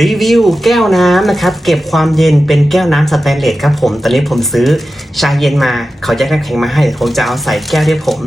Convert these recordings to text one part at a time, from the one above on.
รีวิวแก้วน้ำนะครับ เก็บความเย็นเป็นแก้วน้ำสแตนเลสครับผมตอนนี้ผมซื้อชาเย็นมาเขาแยกน้ำแข็งมาให้ผมจะเอาใส่แก้วที่ผม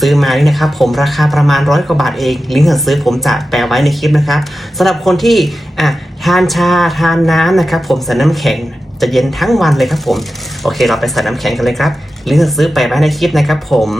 ซื้อมานี่นะครับ ผมราคาประมาณร้อยกว่าบาทเอง ลิงก์สั่งซื้อผมจะแปะไว้ในคลิปนะครับสำหรับคนที่อะทานชาทานน้ำนะครับ ผมใส่น้ำแข็งจะเย็นทั้งวันเลยครับผม โอเค เราไปใส่น้ำแข็งกันเลยครับลิงก์สั่งซื้อแปะไว้ในคลิปนะครับผม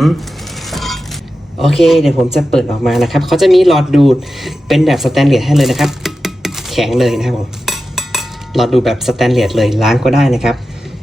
โอเค เดี๋ยวผมจะเปิดออกมานะครับ เขาจะมีหลอดดูดเป็นแบบสแตนเลสให้เลยนะครับ ข็งเลยนะครับผมหลอดดูดแบบสแตนเลสเลยล้างก็ได้นะครับ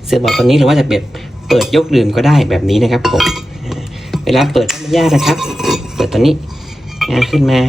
เสื้อบอกตัวนี้หรือว่าจะแบบเปิดยกดื่มก็ได้แบบนี้นะครับผมเวลาเปิดก็ไม่ยากนะครับ เปิดตัวนี้งาขึ้นมา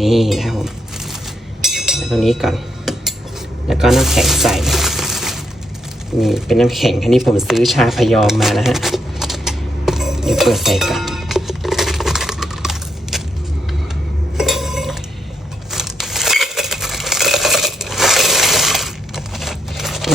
นี่นะครับผมแล้วตรงนี้ก่อน แล้วก็น้ำแข็งใส่นี่เป็นน้ำแข็งอันนี้ผมซื้อชาพยอมมานะฮะเดี๋ยวเปิดใส่ก่อน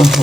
อ้โห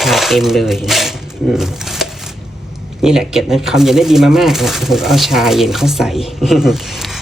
ชาเต็มเลยนะอืมนี่แหละเก็บน้ำความเย็นได้ดีมากๆนะผมก็เอาชาเย็นเข้าใส่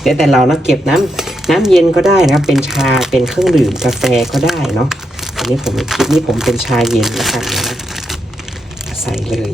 แล้วแต่เรานะเก็บน้ำน้ำเย็นก็ได้นะครับ เป็นชาเป็นเครื่องดื่มกาแฟก็ได้เนาะอันนี้ผมคลิปนี้ผมเป็นชาเย็นแล้วกันนะใส่เลย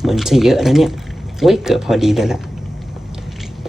เหมือนจะเยอะนะเนี่ยเว้ยเกือบพอดีเลยละ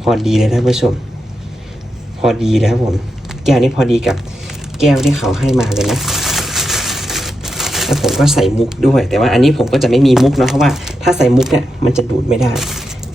พอดีเลยท่านผู้ชม พอดีแล้วผม แก้วนี้พอดีกับแก้วที่เขาให้มาเลยนะแล้วผมก็ใส่มุกด้วย แต่ว่าอันนี้ผมก็จะไม่มีมุกเนาะเพราะว่าถ้าใส่มุกเนี่ยมันจะดูดไม่ได้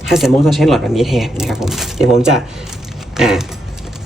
ถ้าใส่มุกต้องใช้หลอดแบบนี้แทนนะครับผมเดี๋ยวผมจะอ่า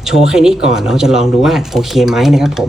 โชว์แค่นี้ก่อนเนาะจะลองดูว่าโอเคไหมนะครับผม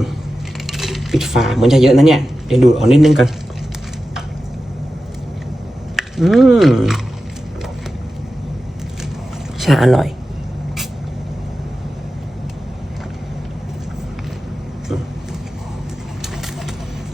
ปิดฝาเหมือนจะเยอะนะเนี่ยเดี๋ยวดูดออกนิดนึงก่อนอืมชาอร่อย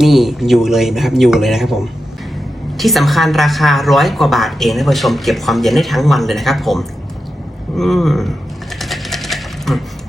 นี่อยู่เลยนะครับ อยู่เลยนะครับผม ที่สำคัญราคาร้อยกว่าบาทเองนะผู้ชม เก็บความเย็นได้ทั้งวันเลยนะครับ ผม อืม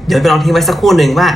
เดี๋ยวไปลองทิ้งไว้สักครู่หนึ่งว่า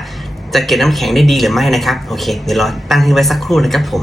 จะเก็บน้ำแข็งได้ดีหรือไม่นะครับ โอเค เดี๋ยวรอตั้งทิ้งไว้สักครู่นะครับผม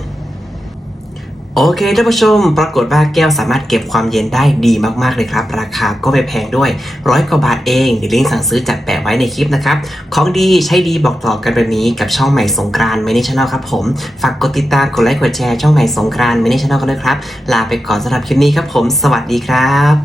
โอเคท่านผู้ชม ปรากฏว่าแก้วสามารถเก็บความเย็นได้ดีมากๆเลยครับ ราคาก็ไม่แพงด้วยร้อยกว่าบาทเองเดี๋ยวลิงก์สั่งซื้อจัดแปะไว้ในคลิปนะครับ ของดีใช้ดีบอกต่อกันแบบนี้กับช่องใหม่สงกรานต์มินิชแนลครับผม ฝากกดติดตามกดไลค์กดแชร์ช่องใหม่สงกรานต์มินิชแนลกันด้วยครับ ลาไปก่อนสำหรับคลิปนี้ครับผม สวัสดีครับ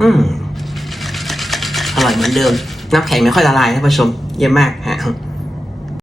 อืมอร่อยเหมือนเดิม น้ำแข็งไม่ค่อยละลายท่านผู้ชม เยี่ยมมากฮะ